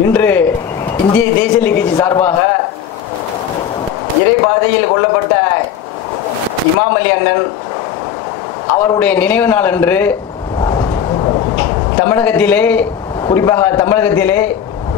இன்று இந்திய தேசிய லீக் கட்சி சார்பாக இறைபாதையில் கொல்லப்பட்ட இமாம் அலி அண்ணன் அவருடைய நினைவு நாள் அன்று தமிழகத்திலே குறிப்பாக தமிழகத்திலே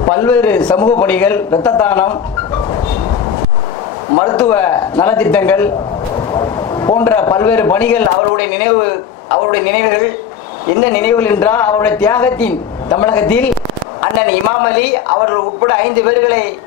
பல்வேறு சமூக பணிகள் இரத்த தானம் மருத்துவ நலத்திட்டங்கள் போன்ற பல்வேறு பணிகள் அவருடைய நினைவு அவருடைய நினைவுகள் என்ன நினைவுகள் என்றால் அவருடைய தியாகத்தின் தமிழகத்தில் அண்ணன் இமாம் அலி அவர்கள் உட்பட ஐந்து பேர்களை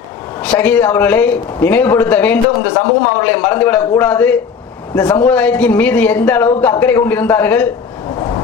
ஷஹீத் அவர்களை நினைவுபடுத்த வேண்டும். இந்த சமூகம் அவர்களை மறந்துவிடக் கூடாது. இந்த சமுதாயத்தின் மீது எந்த அளவுக்கு அக்கறை கொண்டிருந்தார்கள்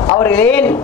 அவர்கள் ஏன்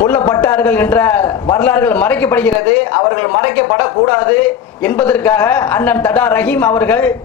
கொல்லப்பட்டார்கள் என்ற வரலாறுகள் மறைக்கப்படுகிறது. அவர்கள் மறைக்கப்படக்கூடாது என்பதற்காக அண்ணன் தடா ரஹீம் அவர்கள்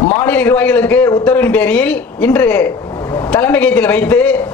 மாநில நிர்வாகிகளுக்கு உத்தரவின் பேரில் இன்று தலைமையகத்தில் வைத்து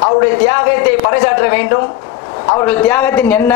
அவருடைய தியாகத்தை பறைசாற்ற வேண்டும். அவர்கள் தியாகத்தின் என்ன?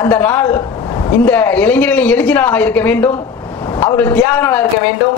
அந்த நாள் இந்த இளைஞர்களின் எழுச்சி நாளாக இருக்க வேண்டும். அவர்கள் தியாக நாளாக இருக்க வேண்டும்.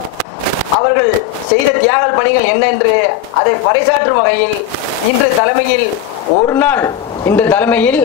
அவர்கள் செய்த தியாக பணிகள் என்ன என்று அதை பறைசாற்றும் வகையில் இன்று தலைமையில் ஒரு நாள் இன்று தலைமையில்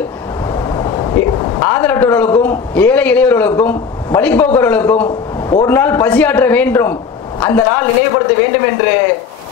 ஆதரவற்றவர்களுக்கும் ஏழை எளியவர்களுக்கும் வழிபோக்கர்களுக்கும் ஒரு நாள் பசியாற்ற வேண்டும். அந்த நாள் நினைவுபடுத்த வேண்டும் என்று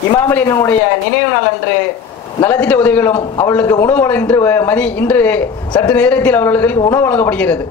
இமாமல் என்னுடைய நினைவு நாள் அன்று நலத்திட்ட உதவிகளும் அவர்களுக்கு உணவு வழங்க இன்று மதி இன்று சற்று நேரத்தில் அவர்களுக்கு உணவு வழங்கப்படுகிறது.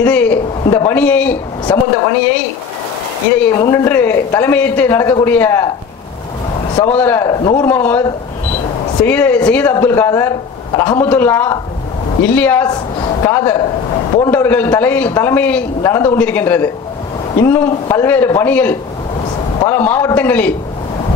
இது இந்த பணியை சமூக பணியை இதை முன்னின்று தலைமையிட்டு நடக்கக்கூடிய சகோதரர் நூர் முகமது செய்த செய்த் அப்துல் காதர் ரஹமத்துல்லா இல்லியாஸ் காதர் போன்றவர்கள் தலையில் தலைமையில் நடந்து கொண்டிருக்கின்றது. இன்னும் பல்வேறு பணிகள் பல மாவட்டங்களில்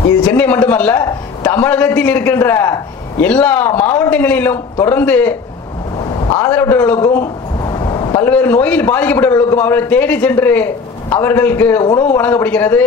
இது சென்னை மட்டுமல்ல தமிழகத்தில் இருக்கின்ற எல்லா மாவட்டங்களிலும் தொடர்ந்து ஆதரவற்றவர்களுக்கும் பல்வேறு நோயில் பாதிக்கப்பட்டவர்களுக்கும் அவர்களை தேடி சென்று அவர்களுக்கு உணவு வழங்கப்படுகிறது.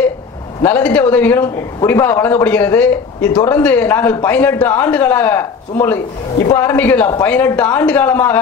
நலத்திட்ட உதவிகளும் குறிப்பாக வழங்கப்படுகிறது. இது தொடர்ந்து நாங்கள் பதினெட்டு ஆண்டுகளாக சும்மா இப்போ ஆரம்பிக்கல பதினெட்டு ஆண்டு காலமாக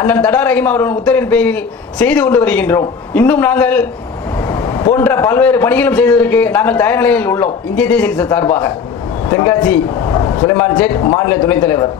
அண்ணன் தடா ரஹீம் அவர்கள் உத்தரவின் பேரில் செய்து கொண்டு வருகின்றோம். இன்னும் நாங்கள் போன்ற பல்வேறு பணிகளும் செய்வதற்கு நாங்கள் தயார் நிலையில் உள்ளோம். இந்திய தேசிய சார்பாக. தென்காசி சுலைமான் சேட் மாநில துணைத் தலைவர்.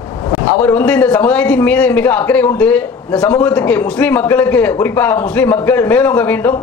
அவர் வந்து இந்த சமுதாயத்தின் மீது மிக அக்கறை கொண்டு இந்த சமூகத்துக்கு முஸ்லீம் மக்களுக்கு குறிப்பாக முஸ்லீம் மக்கள் மேலோங்க வேண்டும்.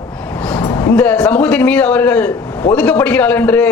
இந்த சமூகத்தின் மீது அவர்கள் ஒதுக்கப்படுகிறார்கள் என்று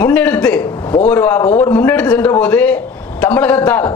முன்னெடுத்து ஒவ்வொரு ஒவ்வொரு முன்னெடுத்து சென்றபோது தமிழகத்தால்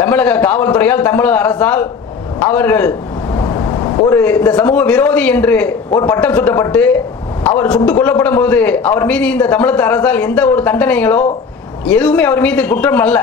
தமிழக காவல்துறையால் தமிழக அரசால் அவர்கள் ஒரு இந்த சமூக விரோதி என்று ஒரு பட்டம் சுட்டப்பட்டு அவர் சுட்டுக் கொல்லப்படும் போது அவர் மீது இந்த தமிழக அரசால் எந்த ஒரு தண்டனைகளோ எதுவுமே அவர் மீது குற்றம் அல்ல.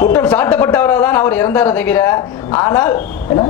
குற்றம் சாட்டப்பட்டவராக தான் அவர் இறந்தாரே தவிர ஆனால் என்ன?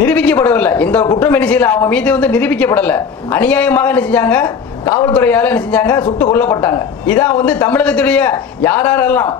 நிரூபிக்கப்படவில்லை. ஒரு குற்றம் என்ன செய்யல? அவங்க மீது வந்து நிரூபிக்கப்படலை. அநியாயமாக என்ன செஞ்சாங்க? காவல்துறையால் என்ன செஞ்சாங்க? சுட்டு கொல்லப்பட்டாங்க. இதான் வந்து தமிழகத்துடைய யாரெல்லாம்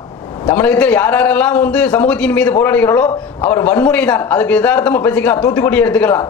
தமிழகத்தில் யாரெல்லாம் வந்து சமூகத்தின் மீது போராடுகிறார்களோ அவர் வன்முறை தான் அதுக்கு யதார்த்தமாக பேசிக்கலாம். தூத்துக்குடி எடுத்துக்கலாம்.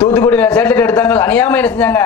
தூத்துக்குடி சேட்டலைட் எடுத்தாங்க. அநியாயமாக என்ன செஞ்சாங்க?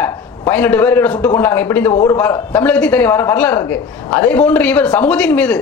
பதினெட்டு பேர்களை சுட்டு கொண்டாங்க. இப்படி இந்த ஒவ்வொரு தமிழகத்தையும் தனி வர வரலாறு இருக்கு. அதே போன்று இவர் சமூகத்தின் மீது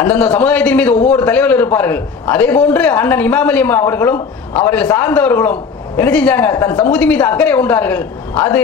அந்தந்த சமுதாயத்தின் மீது ஒவ்வொரு தலைவர்கள் இருப்பார்கள். அதே போன்று அண்ணன் இமாம் அம்மா அவர்களும் அவர்கள் சார்ந்தவர்களும் என்ன செஞ்சாங்க? தன் சமூகத்தின் மீது அக்கறை கொண்டார்கள். அது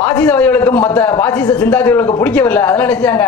பாசிசவாதிகளுக்கும் மற்ற பாசிச சிந்தாதிகளுக்கு பிடிக்கவில்லை. அதனால நினைச்சாங்க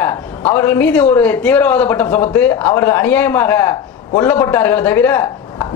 அவர்கள் மீது ஒரு தீவிரவாத பட்டம் சுமத்து அவர்கள் அநியாயமாக கொல்லப்பட்டார்கள் தவிர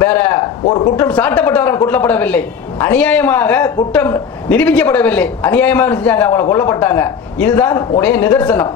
வேற ஒரு குற்றம் சாட்டப்பட்டவர்கள் கொல்லப்படவில்லை. அநியாயமாக குற்றம் நிரூபிக்கப்படவில்லை. அநியாயமாக என்ன செஞ்சாங்க அவங்களை கொல்லப்பட்டாங்க. இதுதான் உடைய நிதர்சனம்.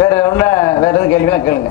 வேற ஒன்றும் வேற எதுவும் கேள்விலாம் கேளுங்க.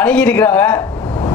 அணுகி இருக்கிறாங்க.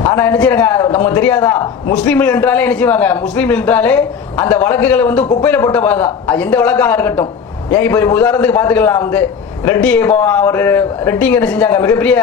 ஆனால் என்ன செய்யறாங்க நமக்கு தெரியாதா? முஸ்லீம்கள் என்றாலே என்ன செய்வாங்க? முஸ்லீம் என்றாலே அந்த வழக்குகளை வந்து குப்பையில் போட்ட தான் அது எந்த வழக்காக இருக்கட்டும். ஏன் இப்போ உதாரணத்துக்கு பார்த்துக்கலாம். வந்து ரெட்டி இப்போ ஒரு ரெட்டிங்க என்ன செஞ்சாங்க? மிகப்பெரிய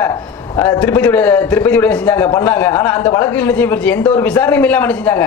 திருப்பதியுடைய திருப்பதியுடைய செஞ்சாங்க? பண்ணாங்க. ஆனால் அந்த வழக்குகள் என்ன செய்யப்படுச்சு எந்த ஒரு விசாரணையும் இல்லாமல் என்ன செஞ்சாங்க?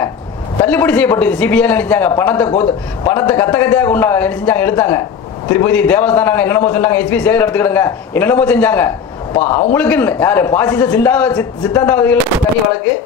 தள்ளுபடி செய்யப்பட்டது. சிபிஐ நினைச்சாங்க. பணத்தை கோத்து பணத்தை கத்த கத்தையாக கொண்டா என்ன செஞ்சாங்க எடுத்தாங்க. திருப்பதி தேவஸ்தானாங்க என்னென்னமோ சொன்னாங்க. எஸ்பி சேகர் எடுத்துக்கிடுங்க என்னென்னமோ செஞ்சாங்க. பா அவங்களுக்கு யார்? பாசிச சிந்தா சித்- சித்தாந்தவாதிகளுக்கு தனி வழக்கு.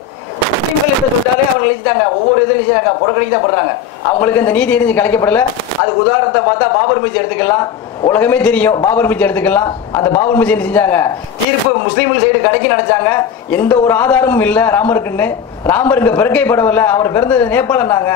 முஸ்லீம்கள் என்று சொல்லிட்டாலே அவர்கள் நினைச்சிட்டாங்க. ஒவ்வொரு இதில் நினைச்சாங்க புறக்கணிக்கு தான் படுறாங்க. அவங்களுக்கு இந்த நீதி எரிஞ்சு கலைக்கப்படல. அதுக்கு உதாரணத்தை பார்த்தா பாபர் மிச்சி எடுத்துக்கலாம். உலகமே தெரியும். பாபர் மிச்சி எடுத்துக்கலாம். அந்த பாபர் மிச்சி என்ன செஞ்சாங்க? தீர்ப்பு முஸ்லீம்கள் சைடு கடைக்கு நினைச்சாங்க எந்த ஒரு ஆதாரமும் இல்லை ராமருக்குன்னு. ராமர் இங்க பிறக்கைப்படவில்லை. அவர் பிறந்தது நேபாளம்னாங்க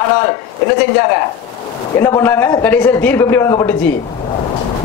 ஆனால் என்ன செஞ்சாங்க? என்ன பண்ணாங்க? கடைசியில் தீர்ப்பு எப்படி வழங்கப்பட்டுச்சு?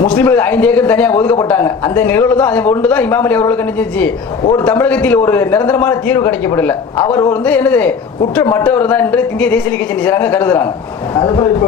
முஸ்லீம்களுக்கு ஐந்து ஏக்கர் தனியாக ஒதுக்கப்பட்டாங்க. அந்த நிகழ்வு தான் அதை ஒன்று தான் இமாமலி அவர்களுக்கு நினைச்சிச்சு ஒரு தமிழகத்தில் ஒரு நிரந்தரமான தீர்வு கிடைக்கப்படல. அவர் வந்து என்னது குற்றமற்றவர் தான் என்று இந்திய தேசிய கட்சி என்ன செய்றாங்க கருதுறாங்க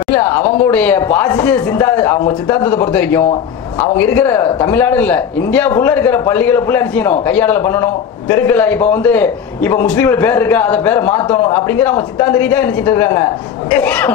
இல்ல அவங்களுடைய பாசிச சிந்தா அவங்க சித்தாந்தத்தை பொறுத்த வரைக்கும் அவங்க இருக்கிற தமிழ்நாடு இல்லை. இந்தியா ஃபுல்லாக இருக்கிற பள்ளிகளை ஃபுல்லாக என்ன செய்யணும்? கையாடல் பண்ணணும். தெருக்களை இப்போ வந்து இப்போ முஸ்லீம்கள் பேர் இருக்கா? அதை பேரை மாற்றணும் அப்படிங்கிற அவங்க சித்தாந்த ரீதியாக நினச்சிட்டு இருக்காங்க.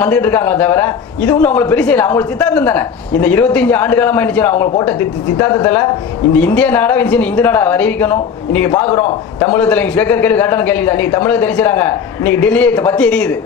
வந்துகிட்டு இருக்காங்களே தவிர இது ஒன்றும் அவங்களை பெருசு இல்லை. அவங்களுக்கு சித்தாந்தம் தானே. இந்த இருபத்தஞ்சு ஆண்டு காலமாக என்ன செய்யணும்? அவங்க போட்ட சித்தாந்தத்தில் இந்த இந்திய நாடாக என்ன இந்து நாடா அறிவிக்கணும். இன்னைக்கு பார்க்குறோம் தமிழகத்தில் இங்க ஸ்பீக்கர் கேள்வி கேட்டான கேள்வி தான் இன்னைக்கு தமிழகத்தை என்ன இன்றைக்கி இன்னைக்கு டெல்லியை பற்றி எரியுது.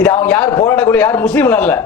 இது அவங்க யார் போராடக்கூடிய? யார் முஸ்லீம்கள் அல்ல.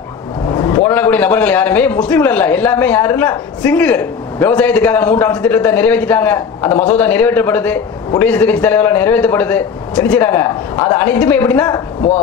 போடக்கூடிய நபர்கள் யாருமே முஸ்லீம்கள் அல்ல. எல்லாமே யாருன்னா சிங்குகள். விவசாயத்துக்காக மூன்றாம் அம்ச திட்டத்தை நிறைவேற்றிட்டாங்க. அந்த மசோதா நிறைவேற்றப்படுது. குடியரசு கட்சி தலைவரால் நிறைவேற்றப்படுது. நினைச்சிட்டாங்க அது அனைத்துமே எப்படின்னா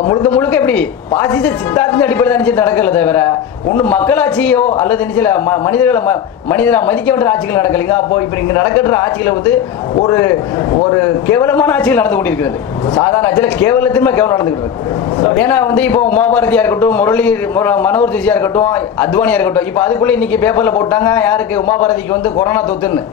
முழுக்க முழுக்க எப்படி? பாசிச சித்தார்த்தின் அடிப்படையில் நினைச்சு நடக்கல தவிர ஒன்றும் மக்களாட்சியோ அல்லது நினைச்சல மனிதர்களை ம- மனிதனை மதிக்க வேண்டிய ஆட்சிகள் நடக்கலைங்க அப்போ இப்போ இங்கே நடக்கின்ற ஆட்சிகளை வந்து ஒரு ஒரு கேவலமான ஆட்சிகள் நடந்து கொண்டிருக்கிறது. சாதாரண ஆட்சியில் கேவலத்தின்மை கேவலம் நடந்துகிட்டு இருக்கு. ஏன்னா வந்து இப்போ உமாபாரதியா இருக்கட்டும் முரளி முர- மனோகர் இருக்கட்டும் அத்வானியாக இருக்கட்டும் இப்போ அதுக்குள்ளே இன்னைக்கு பேப்பரில் போட்டாங்க யாருக்கு? உமாபாரதிக்கு வந்து கொரோனா தொத்துன்னு.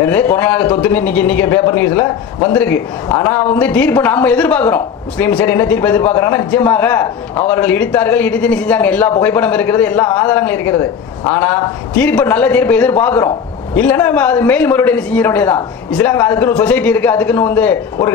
என்னது? கொரோனா தொத்துன்னு இன்னைக்கு இன்னைக்கு பேப்பர் நியூஸில் வந்திருக்கு. ஆனால் வந்து தீர்ப்பு நம்ம எதிர்பார்க்குறோம். முஸ்லீம் சைடு என்ன தீர்ப்பு எதிர்பார்க்குறாங்கன்னா நிச்சயமாக அவர்கள் இடித்தார்கள் இடித்து செஞ்சாங்க. எல்லா புகைப்படம் இருக்கிறது எல்லா ஆதாரங்கள் இருக்கிறது. ஆனால் தீர்ப்பு நல்ல தீர்ப்பு எதிர்பார்க்குறோம். இல்லைன்னா நம்ம அது மேல் என்ன செஞ்சிட வேண்டியதான் இஸ்லாம் அதுக்குன்னு சொசைட்டி இருக்குது அதுக்குன்னு வந்து ஒரு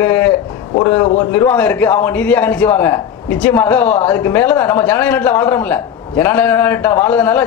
ஒரு ஒரு நிர்வாகம் இருக்குது அவங்க நீதியாக என்ன நிச்சயமாக அதுக்கு மேலே தான் நம்ம ஜனநாயக நாட்டில் வாழ்கிறோம்ல ஜனநாயக நாட்டில்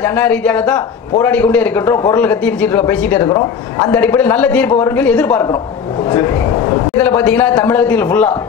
ஜனநாயக ரீதியாக தான் போராடி கொண்டே இருக்கின்றோம் குரல் கத்தி நினைச்சிட்டு பேசிகிட்டே இருக்கிறோம். அந்த அடிப்படையில் நல்ல தீர்ப்பு வரும்னு சொல்லி எதிர்பார்க்கிறோம். இதில் பார்த்தீங்கன்னா தமிழகத்தில் ஃபுல்லாக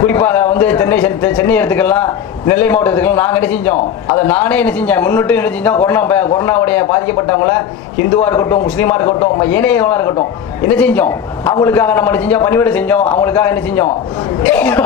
குறிப்பாக வந்து சென்னை சென்னை எடுத்துக்கலாம் நெல்லை மாவட்டத்துக்கெல்லாம் நாங்கள் என்ன செஞ்சோம்? அதை நானே என்ன செஞ்சேன் முன்னிட்டு என்ன செஞ்சோம் கொரோனா கொரோனாவுடைய பாதிக்கப்பட்டவங்கள ஹிந்துவாக இருக்கட்டும் முஸ்லீமாக இருக்கட்டும் ம- இருக்கட்டும் என்ன செஞ்சோம்? அவங்களுக்காக நம்ம என்ன செஞ்சோம்? பணிவிட செஞ்சோம் அவங்களுக்காக என்ன செஞ்சோம்?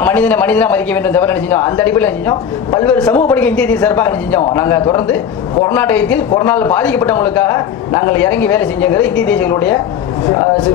மனிதனை மனிதனை மதிக்க வேண்டும் தவிர என்ன செஞ்சோம்? அந்த அடிப்படையில் செஞ்சோம்? பல்வேறு சமூக பணிக்கு இந்திய தேசிய சிறப்பாக என்ன செஞ்சோம்? நாங்கள் தொடர்ந்து கொரோனா டயத்தில் கொரோனாவில் பாதிக்கப்பட்டவங்களுக்காக நாங்கள் இறங்கி வேலை செஞ்சோங்கிறது இந்திய தேசியங்களுடைய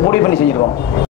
முடிவு பண்ணி செஞ்சிருக்கோம்.